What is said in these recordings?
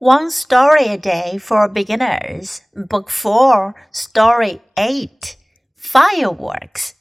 One Story a Day for Beginners, Book 4, Story 8 Fireworks.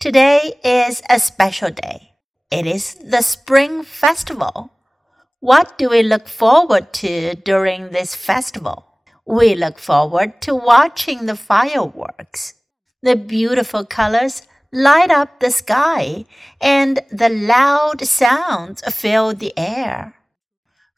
Today is a special day. It is the Spring Festival. What do we look forward to during this festival? We look forward to watching the fireworks. The beautiful colors light up the sky, and the loud sounds fill the air.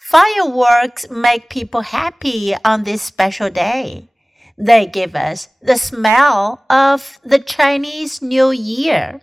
Fireworks make people happy on this special day. They give us the smell of the Chinese New Year.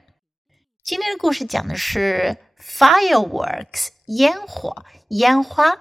今天的故事讲的是 fireworks 烟火烟花。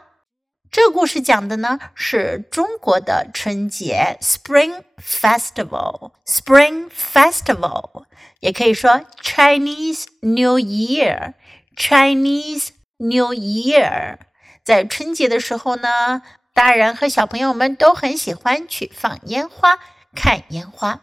这个故事讲的呢是中国的春节 Spring Festival。Spring Festival 也可以说 Chinese New Year。Chinese New Year。 在春节的时候呢，大人和小朋友们都很喜欢去放烟花、看烟花。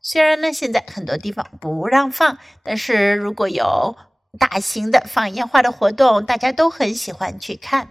虽然呢，现在很多地方不让放，但是如果有大型的放烟花的活动，大家都很喜欢去看。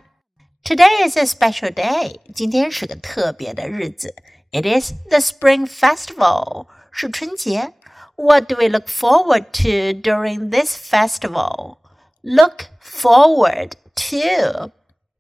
Today is a special day，今天是个特别的日子。It is the Spring Festival，是春节。What do we look forward to during this festival？Look forward to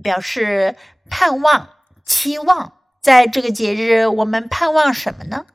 表示盼望、期望。在这个节日，我们盼望什么呢？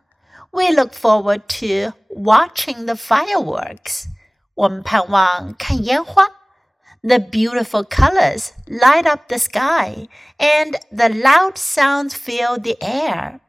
We look forward to watching the fireworks。我们盼望看烟花。The beautiful colors light up the sky, and the loud sounds fill the air.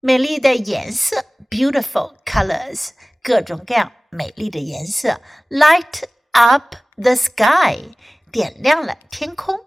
美丽的颜色，beautiful colors，各种各样美丽的颜色，light up the sky，点亮了天空。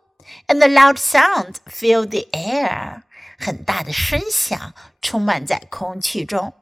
and the loud sounds fill the air. 很大的声响充满在空气中。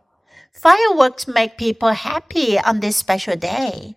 Fireworks make people happy on this special day.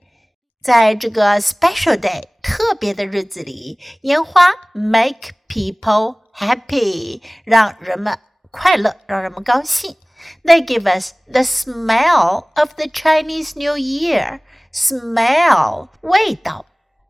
在这个 special day 特别的日子里，烟花 make people happy，让人们快乐，让人们高兴。They give us the smell of the Chinese New Year. Smell 味道，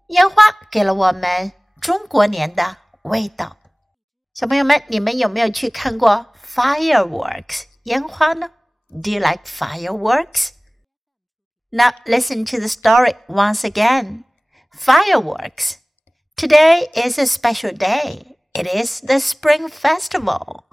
烟花给了我们 中国年的味道。小朋友们，你们有没有去看过 fireworks 烟花呢？Do you like fireworks? Now listen to the story once again. Fireworks. Today is a special day. It is the Spring Festival.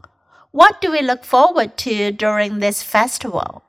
What do we look forward to during this festival?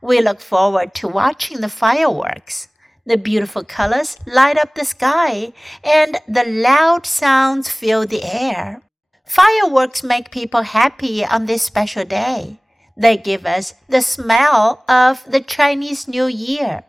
We look forward to watching the fireworks. The beautiful colors light up the sky, and the loud sounds fill the air. Fireworks make people happy on this special day. They give us the smell of the Chinese New Year.